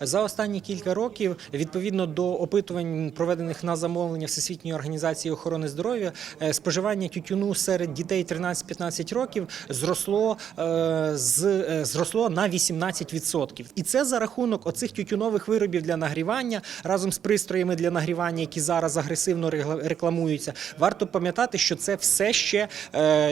За останні кілька років, відповідно до опитувань, проведених на замовлення Всесвітньої організації охорони здоров'я, е, споживання тютюну серед дітей 13-15 років зросло е, з е, зросло на 18%. І це за рахунок оцих тютюнових виробів для нагрівання разом з пристроями для нагрівання, які зараз агресивно рекламуються. Варто пам'ятати, що це все ще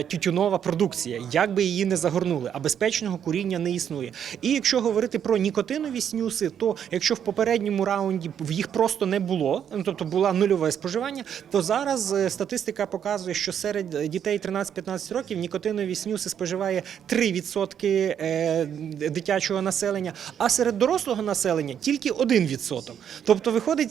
тютюнова продукція, як би її не загорнули, а безпечного куріння не існує. І якщо говорити про нікотинові снюси, то якщо в попередньому раунді їх просто не було, ну, тобто була нульове споживання, то зараз е, статистика показує, що серед дітей 13-15 років нікотинові снюси споживає 3% е, дитячого населення, а серед дорослого населення тільки 1%. Тобто, виходить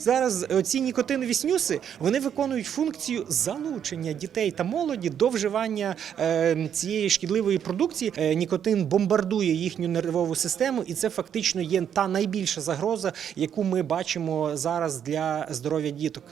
зараз ці нікотинові снюси вони виконують функцію залучення дітей та молоді до вживання е, цієї шкідливої продукції. Нікотин бомбардує їхню нервову систему, і це фактично є та найбільша загроза, яку ми бачимо зараз для здоров'я діток.